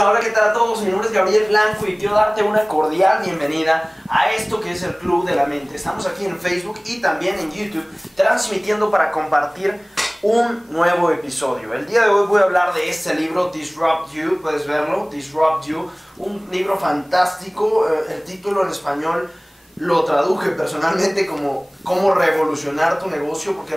Hola, hola, ¿qué tal a todos? Mi nombre es Gabriel Blanco y quiero darte una cordial bienvenida a esto que es el Club de la Mente. Estamos aquí en Facebook y también en YouTube transmitiendo para compartir un nuevo episodio. El día de hoy voy a hablar de este libro, Disrupt You, puedes verlo, Disrupt You, un libro fantástico, eh, el título en español lo traduje personalmente como cómo revolucionar tu negocio, porque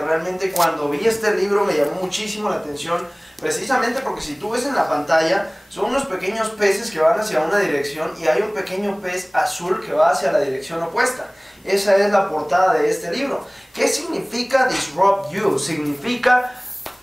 realmente cuando vi este libro me llamó muchísimo la atención, precisamente porque si tú ves en la pantalla, son unos pequeños peces que van hacia una dirección y hay un pequeño pez azul que va hacia la dirección opuesta. Esa es la portada de este libro. ¿Qué significa Disrupt You? Significa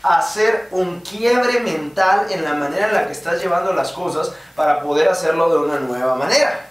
hacer un quiebre mental en la manera en la que estás llevando las cosas para poder hacerlo de una nueva manera.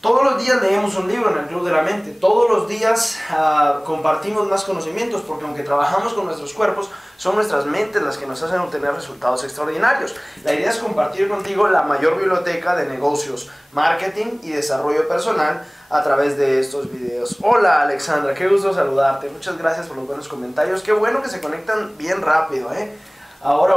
Todos los días leemos un libro en el Club de la Mente, todos los días uh, compartimos más conocimientos porque aunque trabajamos con nuestros cuerpos, son nuestras mentes las que nos hacen obtener resultados extraordinarios. La idea es compartir contigo la mayor biblioteca de negocios, marketing y desarrollo personal a través de estos videos. Hola Alexandra, qué gusto saludarte, muchas gracias por los buenos comentarios, qué bueno que se conectan bien rápido, ¿eh? Ahora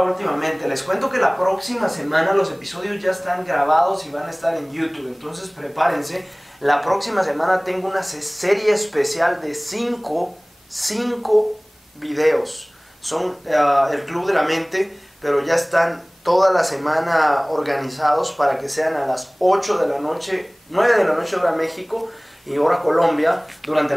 últimamente, les cuento que la próxima semana los episodios ya están grabados y van a estar en YouTube, entonces prepárense. La próxima semana tengo una serie especial de 5 cinco, videos. Son uh, el Club de la Mente, pero ya están toda la semana organizados para que sean a las 8 de la noche, 9 de la noche hora México y ahora Colombia durante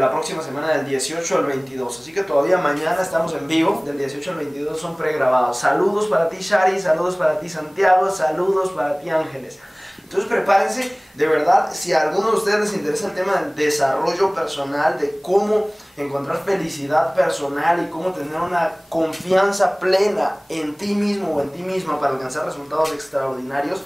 la próxima semana del 18 al 22. Así que todavía mañana estamos en vivo, del 18 al 22 son pregrabados. Saludos para ti Shari, saludos para ti Santiago, saludos para ti Ángeles. Entonces prepárense, de verdad, si a alguno de ustedes les interesa el tema del desarrollo personal, de cómo encontrar felicidad personal y cómo tener una confianza plena en ti mismo o en ti misma para alcanzar resultados extraordinarios,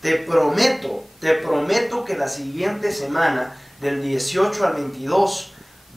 te prometo, te prometo que la siguiente semana del 18 al 22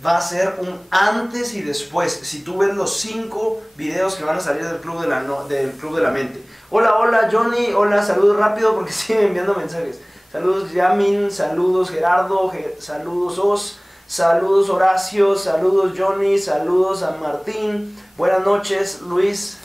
va a ser un antes y después. Si tú ves los cinco videos que van a salir del Club de la, del club de la Mente. Hola, hola Johnny, hola, saludos rápido porque siguen enviando mensajes. Saludos Yamin, saludos Gerardo, saludos Os, saludos Horacio, saludos Johnny, saludos a Martín. Buenas noches, Luis.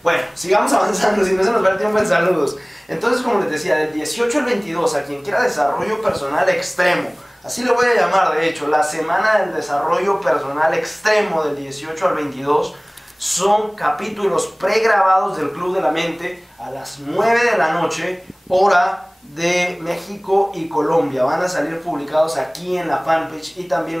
Bueno, sigamos avanzando, si no se nos va el tiempo en saludos. Entonces, como les decía, del 18 al 22, a quien quiera desarrollo personal extremo, así lo voy a llamar, de hecho, la semana del desarrollo personal extremo del 18 al 22, son capítulos pregrabados del Club de la Mente a las 9 de la noche, hora de México y Colombia. Van a salir publicados aquí en la fanpage y también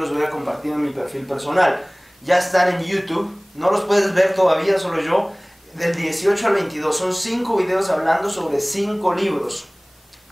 los voy a compartir en mi perfil personal. Ya están en YouTube, no los puedes ver todavía, solo yo del 18 al 22. Son 5 videos hablando sobre 5 libros.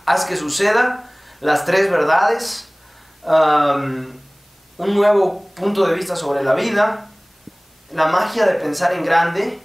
Haz que suceda, las tres verdades, un nuevo punto de vista sobre la vida, la magia de pensar en grande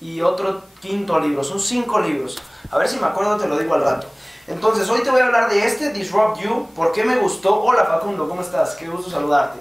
y otro quinto libro. Son 5 libros. A ver si me acuerdo, te lo digo al rato. Entonces, hoy te voy a hablar de este, Disrupt You. ¿Por qué me gustó? Hola Facundo, ¿cómo estás? Qué gusto saludarte.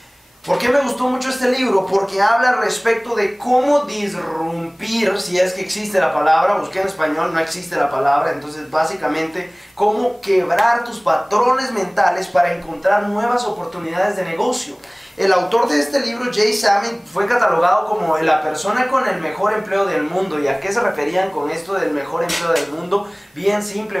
¿Por qué me gustó mucho este libro? Porque habla respecto de cómo disrumpir, si es que existe la palabra, busqué en español, no existe la palabra, entonces básicamente cómo quebrar tus patrones mentales para encontrar nuevas oportunidades de negocio. El autor de este libro, Jay Samit, fue catalogado como la persona con el mejor empleo del mundo. ¿Y a qué se referían con esto del mejor empleo del mundo? Bien simple,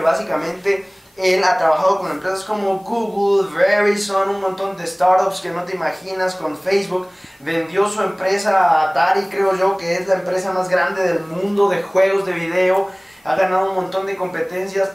básicamente él ha trabajado con empresas como Google, Verizon, un montón de startups que no te imaginas, con Facebook. Vendió su empresa a Atari, creo yo, que es la empresa más grande del mundo de juegos de video. Ha ganado un montón de competencias.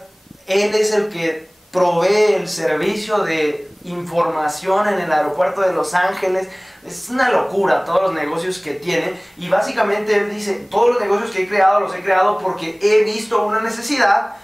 Él es el que provee el servicio de información en el aeropuerto de Los Ángeles. Es una locura todos los negocios que tiene. Y básicamente él dice, todos los negocios que he creado los he creado porque he visto una necesidad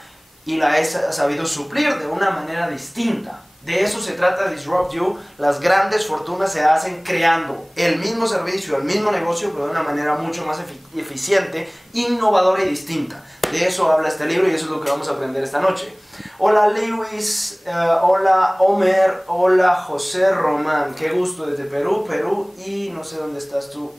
y la he sabido suplir de una manera distinta. De eso se trata Disrupt You. Las grandes fortunas se hacen creando el mismo servicio, el mismo negocio, pero de una manera mucho más eficiente, innovadora y distinta. De eso habla este libro y eso es lo que vamos a aprender esta noche. Hola Lewis, eh, hola Homer, hola José Román. Qué gusto desde Perú, Perú y no sé dónde estás tú,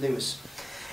Lewis.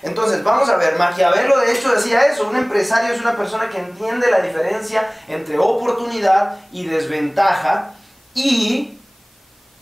Entonces, vamos a ver, Maquiavelo de hecho decía eso, un empresario es una persona que entiende la diferencia entre oportunidad y desventaja y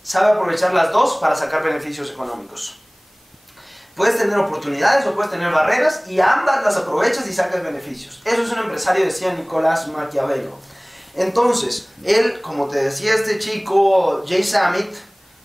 sabe aprovechar las dos para sacar beneficios económicos. Puedes tener oportunidades o puedes tener barreras y ambas las aprovechas y sacas beneficios. Eso es un empresario, decía Nicolás Maquiavelo. Entonces, él, como te decía este chico, Jay Summit,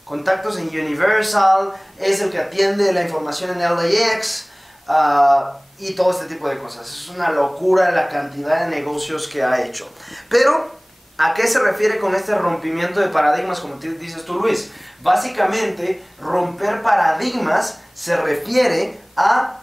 contactos en Universal, es el que atiende la información en LAX ah, y todo este tipo de cosas. Es una locura la cantidad de negocios que ha hecho. Pero, ¿a qué se refiere con este rompimiento de paradigmas, como dices tú, Luis? Básicamente, romper paradigmas se refiere a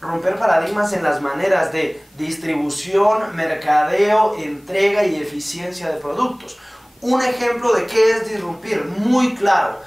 romper paradigmas en las maneras de distribución, mercadeo, entrega y eficiencia de productos. Un ejemplo de qué es disrumpir, muy claro.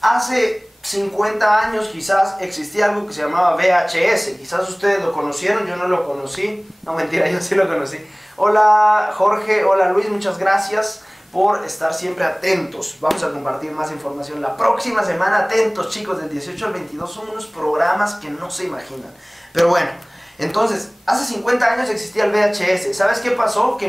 Hace 50 años quizás existía algo que se llamaba VHS. Quizás ustedes lo conocieron, yo no lo conocí. No, mentira, yo sí lo conocí. Hola Jorge, hola Luis, muchas gracias por estar siempre atentos. Vamos a compartir más información la próxima semana. Atentos chicos, del 18 al 22 son unos programas que no se imaginan. Pero bueno, entonces, hace 50 años existía el VHS. ¿Sabes qué pasó? Que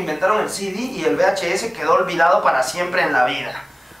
inventaron el CD y el VHS quedó olvidado para siempre en la vida.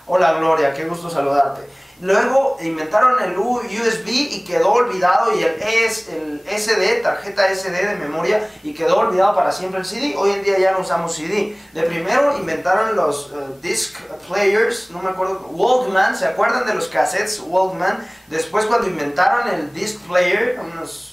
Hola Gloria, qué gusto saludarte. Luego inventaron el USB y quedó olvidado y el, ES, el SD, tarjeta SD de memoria, y quedó olvidado para siempre el CD. Hoy en día ya no usamos CD. De primero inventaron los uh, disc players, no me acuerdo, Walkman, ¿se acuerdan de los cassettes Walkman? Después cuando inventaron el disc player,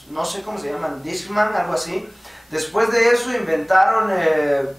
no sé cómo se llaman, Discman, algo así. Después de eso inventaron... Eh,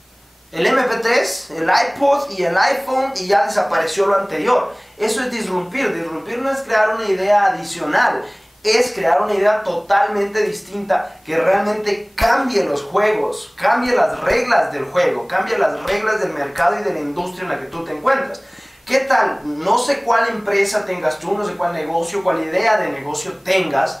el MP3, el iPod y el iPhone y ya desapareció lo anterior. Eso es disrumpir. Disrumpir no es crear una idea adicional, es crear una idea totalmente distinta que realmente cambie los juegos, cambie las reglas del juego, cambie las reglas del mercado y de la industria en la que tú te encuentras. ¿Qué tal? No sé cuál empresa tengas tú, no sé cuál negocio, cuál idea de negocio tengas,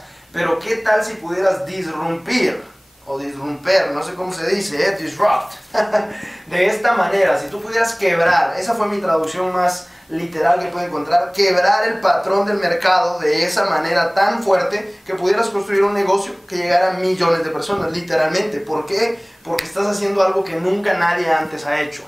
pero ¿qué tal si pudieras disrumpir? o disrumper, no sé cómo se dice, ¿eh? disrupt. de esta manera, si tú pudieras quebrar, esa fue mi traducción más literal que puedo encontrar, quebrar el patrón del mercado de esa manera tan fuerte que pudieras construir un negocio que llegara a millones de personas, literalmente. ¿Por qué? Porque estás haciendo algo que nunca nadie antes ha hecho.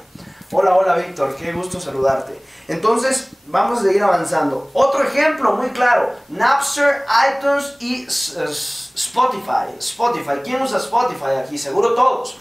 Hola, hola Víctor, qué gusto saludarte. Entonces, vamos a seguir avanzando. Otro ejemplo muy claro, Napster, iTunes y Spotify. Spotify, ¿quién usa Spotify aquí? Seguro todos.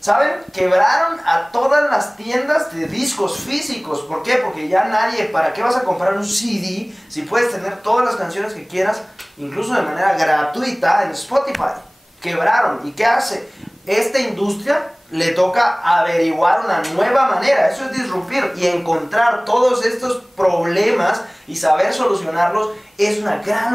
¿Saben? Quebraron a todas las tiendas de discos físicos. ¿Por qué? Porque ya nadie, ¿para qué vas a comprar un CD si puedes tener todas las canciones que quieras, incluso de manera gratuita en Spotify? Quebraron. ¿Y qué hace? Esta industria le toca averiguar una nueva manera. Eso es disrumpir y encontrar todos estos problemas y saber solucionarlos es una gran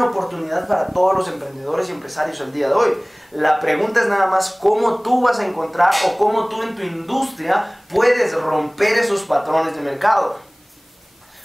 oportunidad para todos los emprendedores y empresarios el día de hoy. La pregunta es nada más cómo tú vas a encontrar o cómo tú en tu industria puedes romper esos patrones de mercado.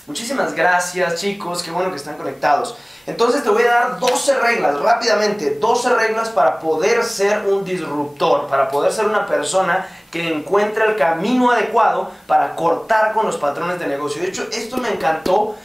Muchísimas gracias chicos, qué bueno que están conectados. Entonces te voy a dar 12 reglas, rápidamente, 12 reglas para poder ser un disruptor, para poder ser una persona que encuentre el camino adecuado para cortar con los patrones de negocio. De hecho, esto me encantó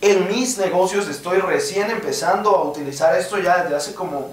en mis negocios, estoy recién empezando a utilizar esto ya desde hace como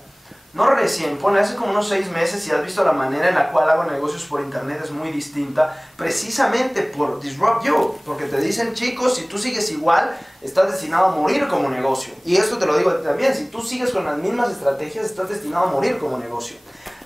no recién, pone hace como unos seis meses y has visto la manera en la cual hago negocios por internet es muy distinta, precisamente por Disrupt You, porque te dicen chicos, si tú sigues igual, estás destinado a morir como negocio. Y esto te lo digo también, si tú sigues con las mismas estrategias, estás destinado a morir como negocio.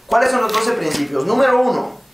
¿Cuáles son los 12 principios? Número uno,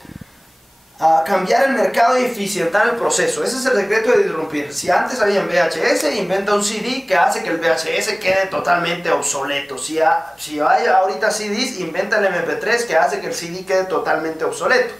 a cambiar el mercado y eficientar el proceso. Ese es el secreto de disrumpir. Si antes había en VHS, inventa un CD que hace que el VHS quede totalmente obsoleto. Si, si hay ahorita CDs, inventa el MP3 que hace que el CD quede totalmente obsoleto.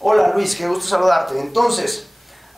Hola Luis, qué gusto saludarte. Entonces,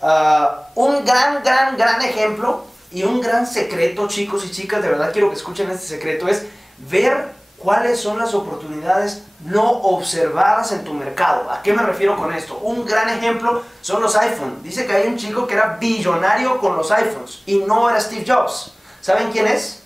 ah, un gran, gran, gran ejemplo y un gran secreto, chicos y chicas, de verdad quiero que escuchen este secreto, es ver cuáles son las oportunidades no observadas en tu mercado. ¿A qué me refiero con esto? Un gran ejemplo son los iPhones. Dice que hay un chico que era billonario con los iPhones y no era Steve Jobs. ¿Saben quién es?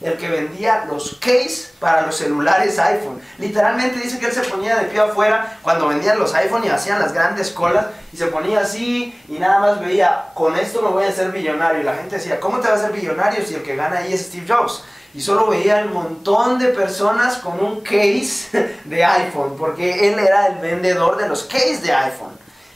El que vendía los case para los celulares iPhone. Literalmente dice que él se ponía de pie afuera cuando vendían los iPhone y hacían las grandes colas y se ponía así y nada más veía, con esto me voy a hacer billonario. Y la gente decía, ¿cómo te vas a ser billonario si el que gana ahí es Steve Jobs? Y solo veía un montón de personas con un case de iPhone, porque él era el vendedor de los case de iPhone.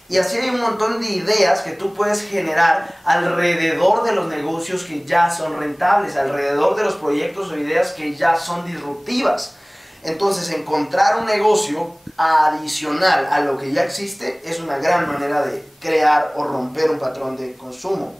Y así hay un montón de ideas que tú puedes generar alrededor de los negocios que ya son rentables, alrededor de los proyectos o ideas que ya son disruptivas. Entonces, encontrar un negocio adicional a lo que ya existe es una gran manera de crear o romper un patrón de consumo.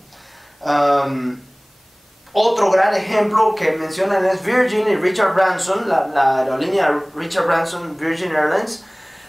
Otro gran ejemplo que mencionan es Virgin y Richard Branson, la, la aerolínea Richard Branson Virgin Airlines.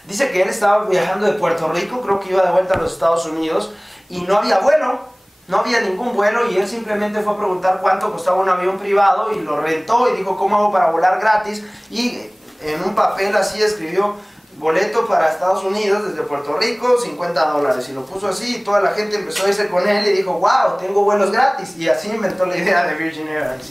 Dice que él estaba viajando de Puerto Rico, creo que iba de vuelta a los Estados Unidos, y no había vuelo, no había ningún vuelo, y él simplemente fue a preguntar cuánto costaba un avión privado y lo rentó y dijo, ¿cómo hago para volar gratis? Y en un papel así escribió boleto para Estados Unidos desde Puerto Rico, 50 dólares. Y lo puso así y toda la gente empezó a irse con él y dijo, wow, tengo vuelos gratis. Y así inventó la idea de Virgin Airlines,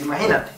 imagínate.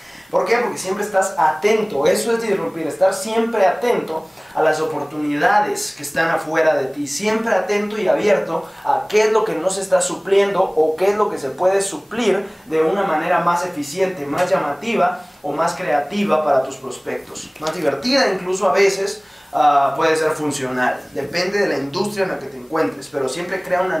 ¿Por qué? Porque siempre estás atento, eso es disrumpir, estar siempre atento a las oportunidades que están afuera de ti, siempre atento y abierto a qué es lo que no se está supliendo o qué es lo que se puede suplir de una manera más eficiente, más llamativa o más creativa para tus prospectos, más divertida incluso a veces. Ah, puede ser funcional, depende de la industria en la que te encuentres, pero siempre crea una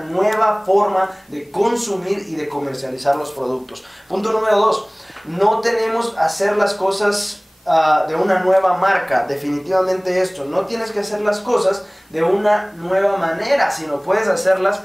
nueva forma de consumir y de comercializar los productos. Punto número dos, no tenemos hacer las cosas ah, de una nueva marca, definitivamente esto. No tienes que hacer las cosas de una nueva manera, sino puedes hacerlas,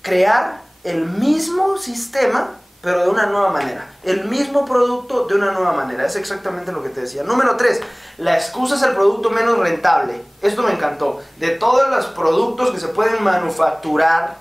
crear el mismo sistema, pero de una nueva manera. El mismo producto de una nueva manera. Es exactamente lo que te decía. Número 3. La excusa es el producto menos rentable. Esto me encantó. De todos los productos que se pueden manufacturar,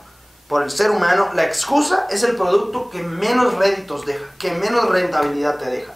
por el ser humano, la excusa es el producto que menos réditos deja, que menos rentabilidad te deja.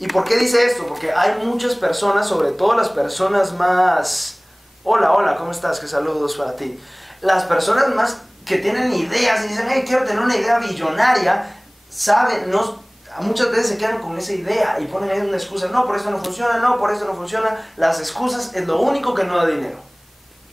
¿Y por qué dice esto? Porque hay muchas personas, sobre todo las personas más... Hola, hola, ¿cómo estás? Qué saludos para ti. Las personas más que tienen ideas y dicen, hey, quiero tener una idea billonaria, saben, no, muchas veces se quedan con esa idea y ponen ahí una excusa, no, por esto no funciona, no, por esto no funciona. Las excusas es lo único que no da dinero.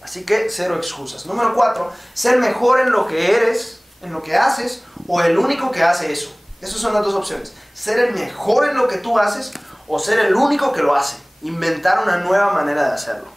Así que cero excusas. Número cuatro, ser mejor en lo que eres, en lo que haces, o el único que hace eso. Esas son las dos opciones. Ser el mejor en lo que tú haces o ser el único que lo hace. Inventar una nueva manera de hacerlo.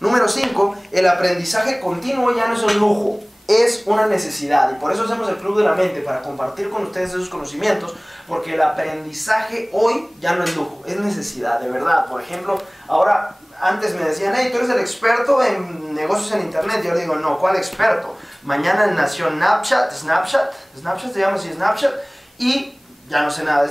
Número 5. El aprendizaje continuo ya no es un lujo, es una necesidad. Y por eso hacemos el Club de la Mente, para compartir con ustedes esos conocimientos, porque el aprendizaje hoy ya no es lujo, es necesidad, de verdad. Por ejemplo, ahora antes me decían, hey, tú eres el experto en negocios en internet. Yo digo, no, ¿cuál experto? Mañana nació Snapchat, Snapchat, Snapchat se llama así Snapchat, y ya no sé nada de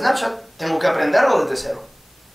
Snapchat, tengo que aprenderlo desde cero.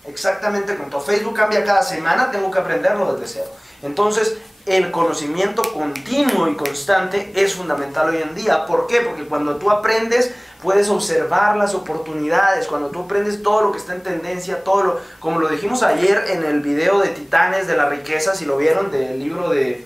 Exactamente como Facebook cambia cada semana, tengo que aprenderlo desde cero. Entonces, el conocimiento continuo y constante es fundamental hoy en día. ¿Por qué? Porque cuando tú aprendes, puedes observar las oportunidades, cuando tú aprendes todo lo que está en tendencia, todo lo, como lo dijimos ayer en el video de Titanes de la riqueza, si lo vieron del libro de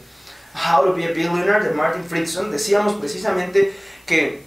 How to be a Billionaire de Martin Friedson, decíamos precisamente que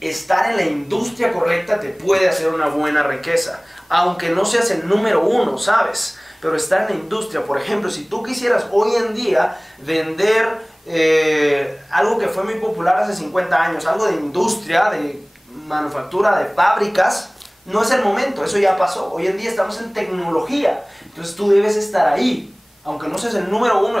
estar en la industria correcta te puede hacer una buena riqueza, aunque no seas el número uno, ¿sabes? Pero estar en la industria, por ejemplo, si tú quisieras hoy en día vender eh, algo que fue muy popular hace 50 años, algo de industria, de manufactura de fábricas, no es el momento, eso ya pasó. Hoy en día estamos en tecnología, entonces tú debes estar ahí. Aunque no seas el número uno,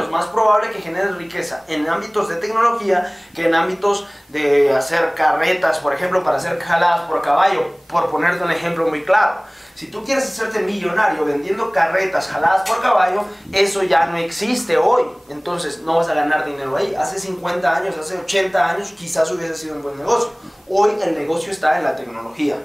es más probable que generes riqueza en ámbitos de tecnología que en ámbitos de hacer carretas, por ejemplo, para hacer jaladas por caballo, por ponerte un ejemplo muy claro. Si tú quieres hacerte millonario vendiendo carretas jaladas por caballo, eso ya no existe hoy. Entonces no vas a ganar dinero ahí. Hace 50 años, hace 80 años, quizás hubiese sido un buen negocio. Hoy el negocio está en la tecnología.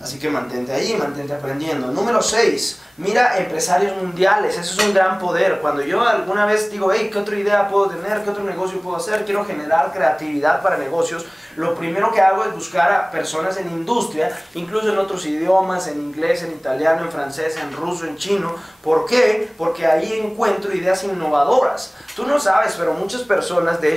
Así que mantente ahí, mantente aprendiendo. Número 6, mira empresarios mundiales, eso es un gran poder. Cuando yo alguna vez digo, hey, ¿qué otra idea puedo tener? ¿Qué otro negocio puedo hacer? Quiero generar creatividad para negocios. Lo primero que hago es buscar a personas en industria, incluso en otros idiomas, en inglés, en italiano, en francés, en ruso, en chino. ¿Por qué? Porque ahí encuentro ideas innovadoras. Tú no sabes, pero muchas personas, de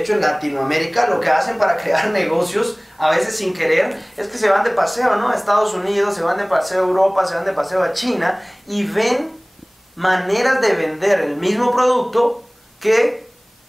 hecho en Latinoamérica, lo que hacen para crear negocios a veces sin querer, es que se van de paseo, ¿no? A Estados Unidos, se van de paseo a Europa, se van de paseo a China y ven maneras de vender el mismo producto que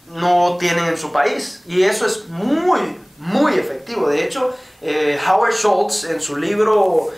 no tienen en su país. Y eso es muy, muy efectivo. De hecho, eh, Howard Schultz en su libro,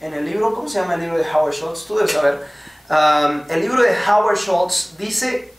en el libro, ¿cómo se llama el libro de Howard Schultz? Tú debes saber. Um, el libro de Howard Schultz dice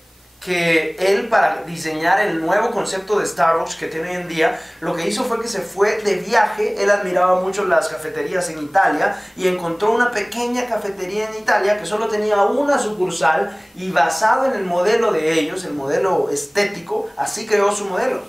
que él para diseñar el nuevo concepto de Starbucks que tiene hoy en día, lo que hizo fue que se fue de viaje, él admiraba mucho las cafeterías en Italia y encontró una pequeña cafetería en Italia que solo tenía una sucursal y basado en el modelo de ellos, el modelo estético, así creó su modelo.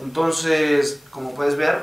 Entonces, como puedes ver,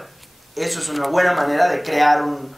eso es una buena manera de crear un,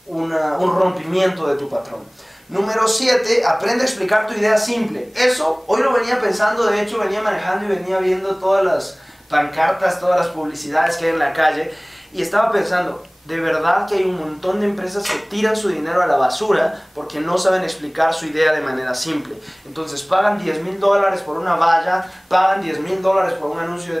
un rompimiento de tu patrón. Número 7, aprende a explicar tu idea simple. Eso, hoy lo venía pensando, de hecho venía manejando y venía viendo todas las pancartas, todas las publicidades que hay en la calle y estaba pensando, de verdad que hay un montón de empresas que tiran su dinero a la basura porque no saben explicar su idea de manera simple. Entonces pagan 10 mil dólares por una valla, pagan 10 mil dólares por un anuncio de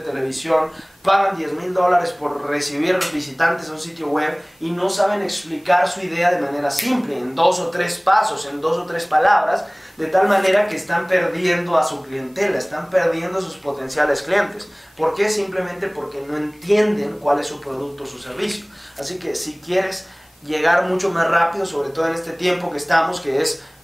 televisión, pagan 10 mil dólares por recibir visitantes a un sitio web y no saben explicar su idea de manera simple, en dos o tres pasos, en dos o tres palabras, de tal manera que están perdiendo a su clientela, están perdiendo a sus potenciales clientes. ¿Por qué? Simplemente porque no entienden cuál es su producto o su servicio. Así que si quieres llegar mucho más rápido, sobre todo en este tiempo que estamos, que es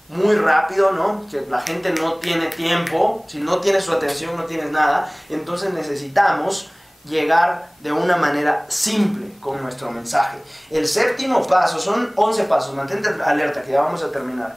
muy rápido, ¿no? Que la gente no tiene tiempo, si no tienes su atención no tienes nada, entonces necesitamos llegar de una manera simple con nuestro mensaje. El séptimo paso, son 11 pasos, mantente alerta que ya vamos a terminar.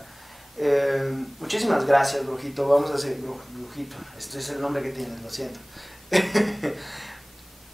Eh, muchísimas gracias, Brujito. Vamos a hacer, Brujito, este es el nombre que tienes, lo siento.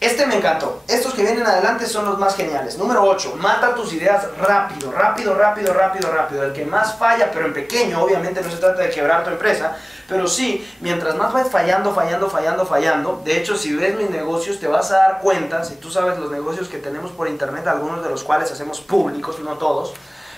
Este me encantó. Estos que vienen adelante son los más geniales. Número 8. Mata tus ideas rápido, rápido, rápido, rápido, rápido. El que más falla, pero en pequeño, obviamente no se trata de quebrar tu empresa, pero sí, mientras más vas fallando, fallando, fallando, fallando. De hecho, si ves mis negocios, te vas a dar cuenta, si tú sabes los negocios que tenemos por internet, algunos de los cuales hacemos públicos, no todos,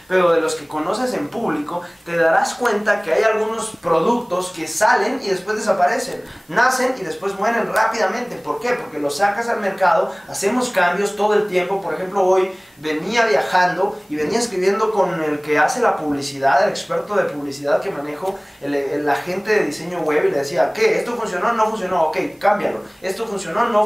pero de los que conoces en público, te darás cuenta que hay algunos productos que salen y después desaparecen, nacen y después mueren rápidamente. ¿Por qué? Porque los sacas al mercado, hacemos cambios todo el tiempo. Por ejemplo, hoy venía viajando y venía escribiendo con el que hace la publicidad, el experto de publicidad que manejo, el, agente de diseño web y le decía, ¿qué? ¿Esto funcionó? No funcionó, ok, cámbialo. ¿Esto funcionó? No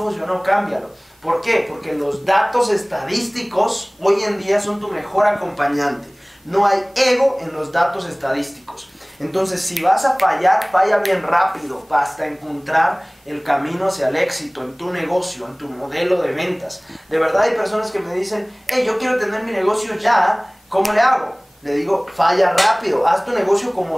funcionó, cámbialo. ¿Por qué? Porque los datos estadísticos hoy en día son tu mejor acompañante. No hay ego en los datos estadísticos. Entonces, si vas a fallar, falla bien rápido hasta encontrar el camino hacia el éxito en tu negocio, en tu modelo de ventas. De verdad hay personas que me dicen, hey, yo quiero tener mi negocio ya, ¿cómo le hago? Le digo, falla rápido, haz tu negocio como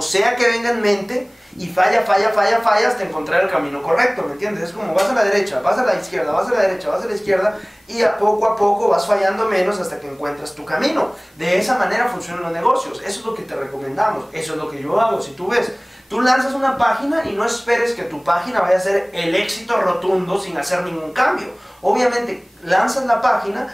sea que venga en mente y falla, falla, falla, falla hasta encontrar el camino correcto, ¿me entiendes? Es como vas a la derecha, vas a la izquierda, vas a la derecha, vas a la izquierda y a poco a poco vas fallando menos hasta que encuentras tu camino. De esa manera funcionan los negocios, eso es lo que te recomendamos, eso es lo que yo hago, si tú ves. Tú lanzas una página y no esperes que tu página vaya a ser el éxito rotundo sin hacer ningún cambio. Obviamente, lanzas la página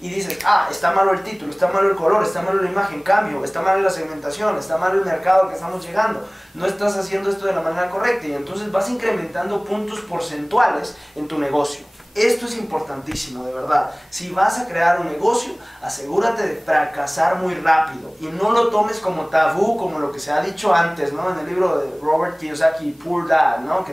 y dices, ah, está malo el título, está malo el color, está malo la imagen, cambio, está malo la segmentación, está malo el mercado que estamos llegando, no estás haciendo esto de la manera correcta y entonces vas incrementando puntos porcentuales en tu negocio. Esto es importantísimo, de verdad. Si vas a crear un negocio, asegúrate de fracasar muy rápido y no lo tomes como tabú, como lo que se ha dicho antes, ¿no? En el libro de Robert Kiyosaki, Poor Dad, ¿no? Que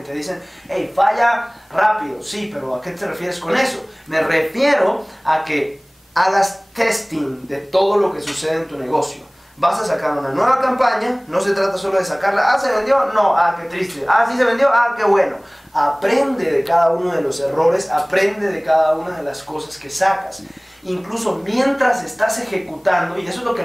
te dicen, hey, falla rápido. Sí, pero ¿a qué te refieres con eso? Me refiero a que hagas testing de todo lo que sucede en tu negocio. Vas a sacar una nueva campaña, no se trata solo de sacarla, ah, se vendió, no, ah, qué triste, ah, sí se vendió, ah, qué bueno aprende de cada uno de los errores, aprende de cada una de las cosas que sacas. Incluso mientras estás ejecutando, y eso es lo que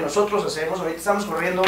nosotros hacemos, ahorita estamos corriendo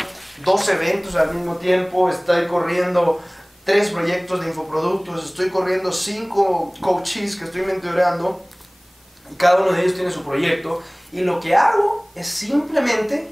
dos eventos al mismo tiempo, estoy corriendo tres proyectos de infoproductos, estoy corriendo cinco coaches que estoy mentoreando, y cada uno de ellos tiene su proyecto, y lo que hago es simplemente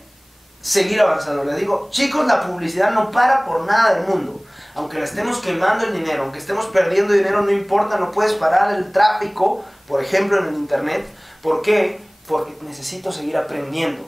seguir avanzando. Le digo, chicos, la publicidad no para por nada del mundo aunque le estemos quemando el dinero, aunque estemos perdiendo dinero, no importa, no puedes parar el tráfico, por ejemplo, en el Internet. ¿Por qué? Porque necesito seguir aprendiendo.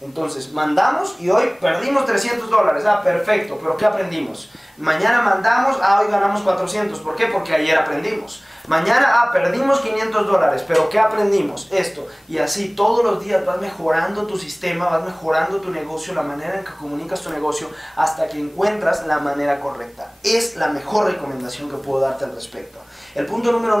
Entonces, mandamos y hoy perdimos 300 dólares. Ah, perfecto, pero ¿qué aprendimos? Mañana mandamos, ah, hoy ganamos 400. ¿Por qué? Porque ayer aprendimos. Mañana, ah, perdimos 500 dólares, pero ¿qué aprendimos? Esto. Y así todos los días vas mejorando tu sistema, vas mejorando tu negocio, la manera en que comunicas tu negocio, hasta que encuentras la manera correcta. Es la mejor recomendación que puedo darte al respecto. El punto número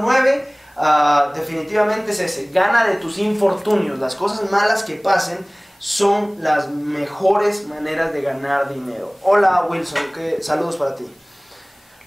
9, ah, definitivamente es ese. Gana de tus infortunios. Las cosas malas que pasen son las mejores maneras de ganar dinero. Hola Wilson, ¿qué? saludos para ti.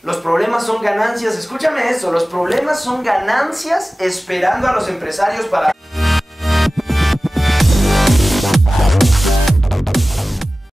Los problemas son ganancias, escúchame eso, los problemas son ganancias esperando a los empresarios para...